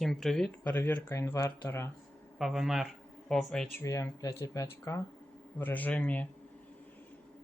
Всім привіт! Перевірка інвертора PVMR POV HVM 5.5K в режимі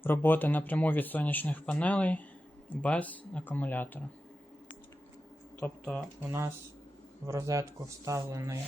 роботи напряму від сонячних панелей без акумулятора. Тобто у нас в розетку вставлений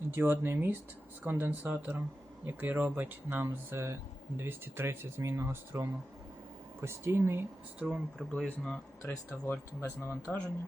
діодний міст з конденсатором, який робить нам з 230 змінного струму постійний струм приблизно 300 вольт без навантаження.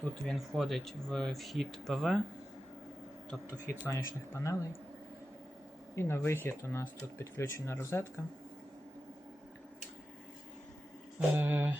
Тут він входить в вхід ПВ, тобто вхід сонячних панелей. І на вихід у нас тут підключена розетка. Е,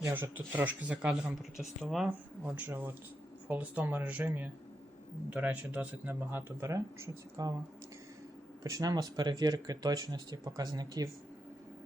я вже тут трошки за кадром протестував. Отже, от в холостому режимі, до речі, досить небагато бере, що цікаво. Почнемо з перевірки точності показників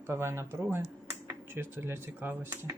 ПВ напруги, чисто для цікавості.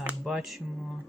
Так, бачимо.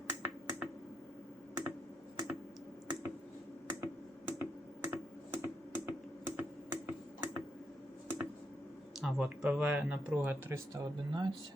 А от ПВ напруга 311.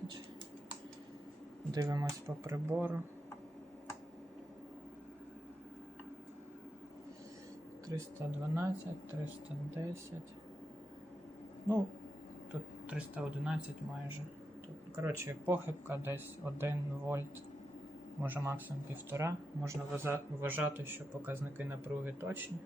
Дивимось по прибору. 312, 310. Ну, тут 311 майже. Коротше, похибка десь 1 вольт, може максимум 1,5. Можна вважати, що показники напруги точні.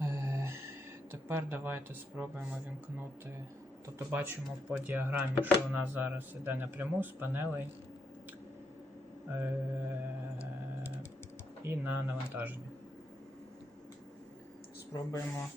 Е, тепер давайте спробуємо вімкнути. Тобто бачимо по діаграмі, що у нас зараз іде напряму з панелей е, і на навантаження. Спробуємо.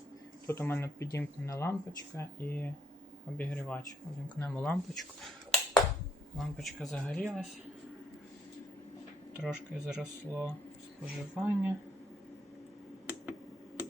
Тут у мене підімкнена лампочка і обігрівач. Увімкнемо лампочку. Лампочка загорілась. Трошки зросло споживання.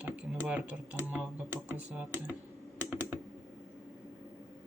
Так, інвертор там мав би показати.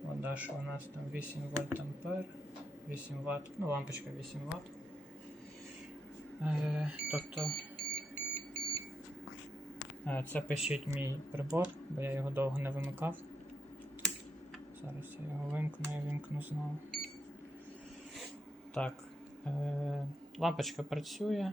Вода, що у нас там 8 вольт ампер, 8 Вт, ну лампочка 8 Вт. Е, тобто Е, Це пишіть мій прибор, бо я його довго не вимикав. Зараз я його вимкну і вимкну знову. Так, е, лампочка працює.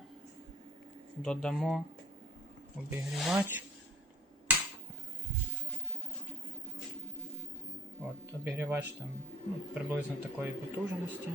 Додамо обігрівач. От, обігрівач там ну, приблизно такої потужності.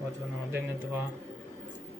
От воно 1,2.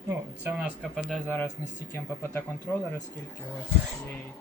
Ну, це у нас КПД зараз не стільки МППТ контролера, скільки ось цієї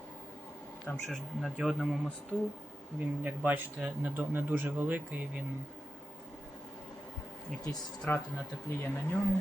там ще ж на діодному мосту. Він, як бачите, не, дуже великий, він якісь втрати на теплі є на ньому.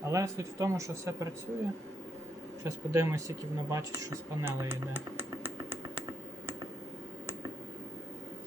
Але суть в тому, що все працює. Зараз подивимося, скільки воно бачить, що з панелей йде.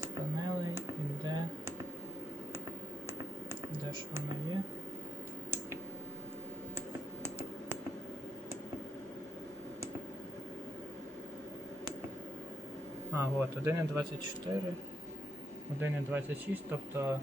З панелей йде. Де ж воно є? А, от 1,24, 1,26, тобто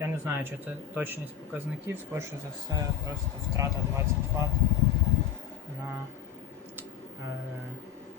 я не знаю, чи це точність показників, скоріше за все, просто втрата 20 Вт на е,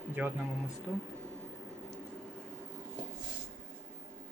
діодному мосту.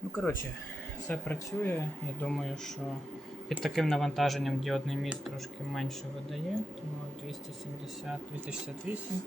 Ну, коротше, все працює. Я думаю, що під таким навантаженням діодний міст трошки менше видає, тому 270, 268.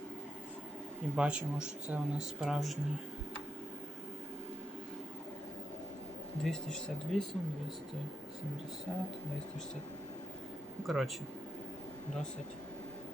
І бачимо, що це у нас справжнє 268, 270, 260. Ну, коротше, досить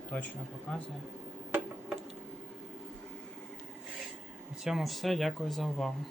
точно показує. У цьому все. Дякую за увагу.